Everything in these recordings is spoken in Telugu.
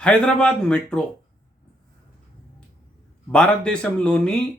హైదరాబాద్ మెట్రో భారతదేశంలోని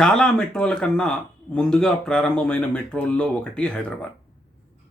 చాలా మెట్రోల కన్నా ముందుగా ప్రారంభమైన మెట్రోల్లో ఒకటి హైదరాబాద్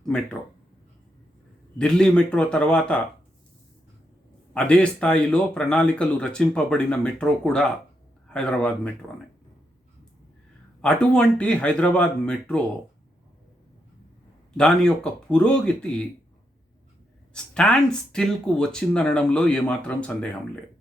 మెట్రో. ఢిల్లీ మెట్రో తర్వాత అదే స్థాయిలో ప్రణాళికలు రచింపబడిన మెట్రో కూడా హైదరాబాద్ మెట్రోనే. అటువంటి హైదరాబాద్ మెట్రో దాని యొక్క పురోగతి స్టాండ్ స్టిల్కు వచ్చిందనడంలో ఏమాత్రం సందేహం లేదు.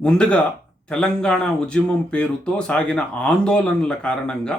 ముందుగా తెలంగాణ ఉద్యమం పేరుతో సాగిన ఆందోళనల కారణంగా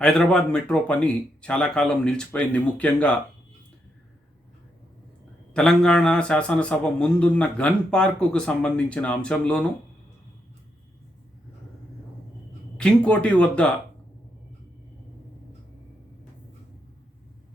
హైదరాబాద్ మెట్రో పని చాలా కాలం నిలిచిపోయింది. ముఖ్యంగా తెలంగాణ శాసనసభ ముందున్న గన్ పార్కుకు సంబంధించిన అంశంలోనూ కింగ్ కోటి వద్ద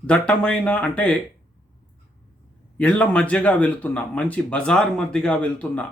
దట్టమైన అంటే ఇళ్ళ మధ్యగా వెళుతున్న మంచి బజార్ మధ్యగా వెళుతున్న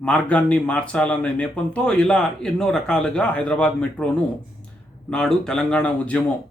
మార్గాన్ని మార్చాలనే నేపంతో ఇలా ఎన్నో రకాలుగా హైదరాబాద్ మెట్రోను నాడు తెలంగాణ ఉద్యమం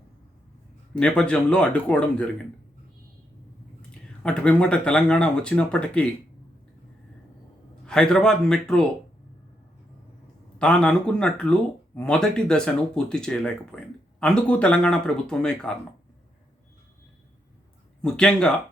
నేపథ్యంలో అడ్డుకోవడం జరిగింది. అటు పిమ్మట తెలంగాణ వచ్చినప్పటికీ హైదరాబాద్ మెట్రో తాను అనుకున్నట్లు మొదటి దశను పూర్తి చేయలేకపోయింది. అందుకు తెలంగాణ ప్రభుత్వమే కారణం. ముఖ్యంగా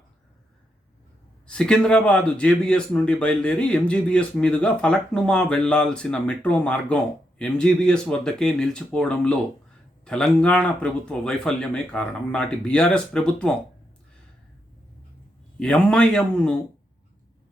సికింద్రాబాద్ జేబీఎస్ నుండి బయలుదేరి ఎంజీబీఎస్ మీదుగా ఫలక్నుమా వెళ్ళాల్సిన మెట్రో మార్గం ఎంజీబీఎస్ వద్దకే నిలిచిపోవడంలో తెలంగాణ ప్రభుత్వ వైఫల్యమే కారణం. నాటి బీఆర్ఎస్ ప్రభుత్వం ఎంఐఎంను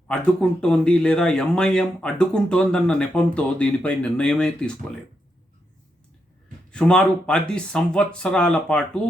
అడ్డుకుంటోంది లేదా ఎంఐఎం అడ్డుకుంటోందన్న నెపంతో దీనిపై నిర్ణయమే తీసుకోలేదు. సుమారు పది సంవత్సరాల పాటు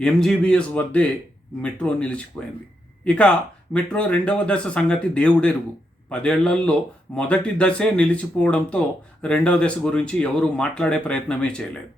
ఎంజీబీఎస్ వద్దే మెట్రో నిలిచిపోయింది. ఇక మెట్రో రెండవ దశ సంగతి దేవుడెరుగు. పదేళ్ళలో మొదటి దశే నిలిచిపోవడంతో రెండవ దశ గురించి ఎవరూ మాట్లాడే ప్రయత్నమే చేయలేదు.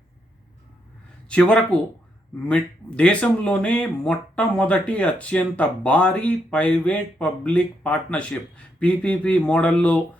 చివరకు మెట్ దేశంలోనే మొట్టమొదటి అత్యంత భారీ ప్రైవేట్ పబ్లిక్ పార్ట్నర్షిప్ పీపీపీ మోడల్లో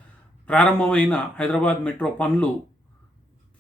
ప్రారంభమైన హైదరాబాద్ మెట్రో పనులు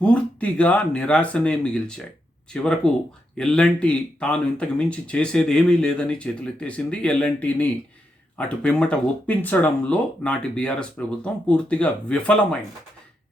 పూర్తిగా నిరాశనే మిగిల్చాయి. చివరకు ఎల్ఎన్టీ తాను ఇంతకు మించి చేసేది ఏమీ లేదని చేతులెత్తేసింది. ఎల్ఎన్టీని అటు పిమ్మట ఒప్పించడంలో నాటి బీఆర్ఎస్ ప్రభుత్వం పూర్తిగా విఫలమైంది.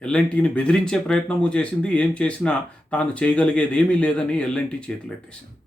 ఎల్ఎన్టీని బెదిరించే ప్రయత్నము చేసింది. ఏం చేసినా తాను చేయగలిగేది ఏమీ లేదని ఎల్ఎన్టీ చేతులెత్తేసింది.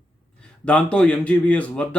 దాంతో ఎంజీబీఎస్ వద్ద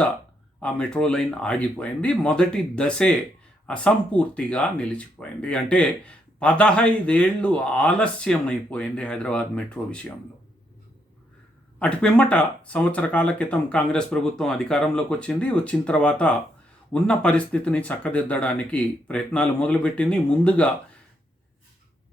ఆ మెట్రో లైన్ ఆగిపోయింది. మొదటి దశే అసంపూర్తిగా నిలిచిపోయింది. అంటే పదహైదేళ్ళు ఆలస్యమైపోయింది హైదరాబాద్ మెట్రో విషయంలో. అటు పిమ్మట సంవత్సర కాల క్రితం కాంగ్రెస్ ప్రభుత్వం అధికారంలోకి వచ్చింది. వచ్చిన తర్వాత ఉన్న పరిస్థితిని చక్కదిద్దడానికి ప్రయత్నాలు మొదలుపెట్టింది. ముందుగా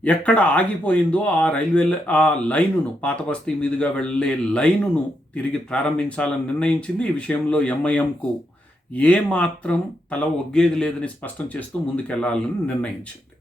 ఎక్కడ ఆగిపోయిందో ఆ రైల్వే ఆ లైనును పాత బస్తీ మీదుగా వెళ్ళే లైనును తిరిగి ప్రారంభించాలని నిర్ణయించింది. ఈ విషయంలో ఎంఐఎంకు ఏ మాత్రం తల ఒగ్గేది లేదని స్పష్టం చేస్తూ ముందుకెళ్ళాలని నిర్ణయించింది.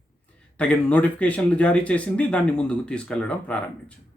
తగిన నోటిఫికేషన్లు జారీ చేసింది. దాన్ని ముందుకు తీసుకెళ్ళడం ప్రారంభించింది.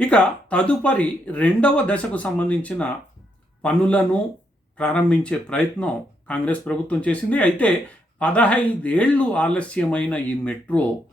ఇక తదుపరి రెండవ దశకు సంబంధించిన పనులను ప్రారంభించే ప్రయత్నం కాంగ్రెస్ ప్రభుత్వం చేసింది. అయితే పదహైదేళ్ళు ఆలస్యమైన ఈ మెట్రో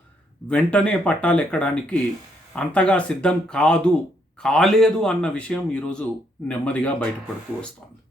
వెంటనే పట్టాలెక్కడానికి అంతగా సిద్ధం కాదు కాలేదు అన్న విషయం ఈరోజు నెమ్మదిగా బయటపడుతూ వస్తోంది.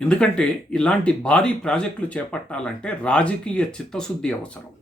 ఎందుకంటే ఇలాంటి భారీ ప్రాజెక్టులు చేపట్టాలంటే రాజకీయ చిత్తశుద్ధి అవసరం.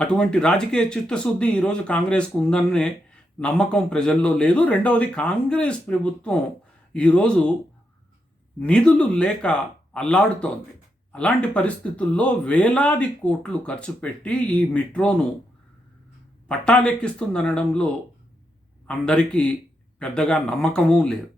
అటువంటి రాజకీయ చిత్తశుద్ధి ఈరోజు కాంగ్రెస్కు ఉందనే నమ్మకం ప్రజల్లో లేదు. రెండవది కాంగ్రెస్ ప్రభుత్వం ఈరోజు నిధులు లేక అల్లాడుతోంది. అలాంటి పరిస్థితుల్లో వేలాది కోట్లు ఖర్చు పెట్టి ఈ మెట్రోను పట్టాలెక్కిస్తుందనడంలో అందరికీ పెద్దగా నమ్మకము లేదు.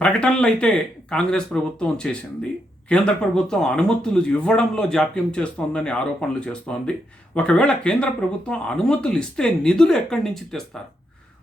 ప్రకటనలు అయితే కాంగ్రెస్ ప్రభుత్వం చేసింది. కేంద్ర ప్రభుత్వం అనుమతులు ఇవ్వడంలో జాప్యం చేస్తోందని ఆరోపణలు చేస్తోంది. ఒకవేళ కేంద్ర ప్రభుత్వం అనుమతులు ఇస్తే నిధులు ఎక్కడి నుంచి తెస్తారు?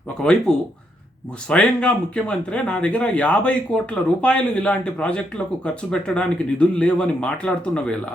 ఒకవైపు స్వయంగా ముఖ్యమంత్రి నా దగ్గర యాభై కోట్ల రూపాయలు ఇలాంటి ప్రాజెక్టులకు ఖర్చు పెట్టడానికి నిధులు లేవని మాట్లాడుతున్న వేళ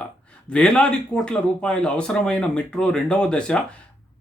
వేలాది కోట్ల రూపాయలు అవసరమైన మెట్రో రెండవ దశ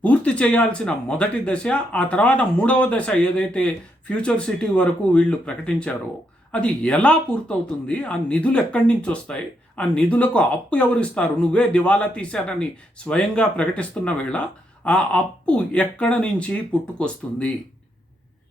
పూర్తి చేయాల్సిన మొదటి దశ ఆ తర్వాత మూడవ దశ ఏదైతే ఫ్యూచర్ సిటీ వరకు వీళ్ళు ప్రకటించారో అది ఎలా పూర్తవుతుంది? ఆ నిధులు ఎక్కడి నుంచి వస్తాయి? ఆ నిధులకు అప్పు ఎవరిస్తారు నువ్వే దివాలా తీశారని స్వయంగా ప్రకటిస్తున్న వేళ ఆ అప్పు ఎక్కడ నుంచి పుట్టుకొస్తుంది?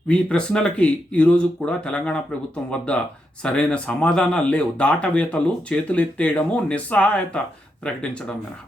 ఈ ప్రశ్నలకి ఈరోజు కూడా తెలంగాణ ప్రభుత్వం వద్ద సరైన సమాధానాలు లేవు. దాటవేతలు చేతులెత్తేయడము నిస్సహాయత ప్రకటించడం మినహా.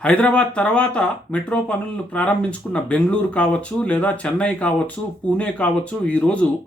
హైదరాబాద్ తర్వాత మెట్రో పనులను ప్రారంభించుకున్న బెంగళూరు కావచ్చు లేదా చెన్నై కావచ్చు పూణే కావచ్చు ఈరోజు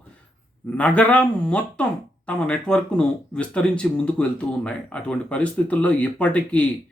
నగరం మొత్తం తమ నెట్వర్క్ను విస్తరించి ముందుకు వెళ్తూ ఉన్నాయి. అటువంటి పరిస్థితుల్లో ఇప్పటికీ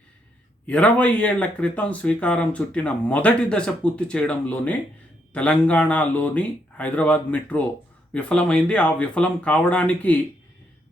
ఇరవై ఏళ్ళ క్రితం స్వీకారం చుట్టిన మొదటి దశ పూర్తి చేయడంలోనే తెలంగాణలోని హైదరాబాద్ మెట్రో విఫలమైంది. ఆ విఫలం కావడానికి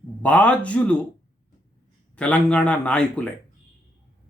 బాధ్యులు తెలంగాణ నాయకులే.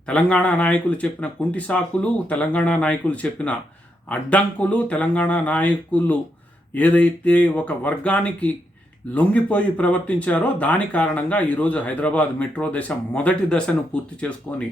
తెలంగాణ నాయకులు చెప్పిన కుంటి సాకులు తెలంగాణ నాయకులు చెప్పిన అడ్డంకులు తెలంగాణ నాయకులు ఏదైతే ఒక వర్గానికి లొంగిపోయి ప్రవర్తించారో దాని కారణంగా ఈరోజు హైదరాబాద్ మెట్రో దశ మొదటి దశను పూర్తి చేసుకొని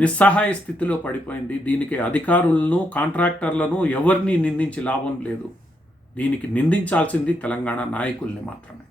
నిస్సహాయ స్థితిలో పడిపోయింది. దీనికి అధికారులను కాంట్రాక్టర్లను ఎవరిని నిందించి లాభం లేదు. దీనికి నిందించాల్సింది తెలంగాణ నాయకుల్ని మాత్రమే.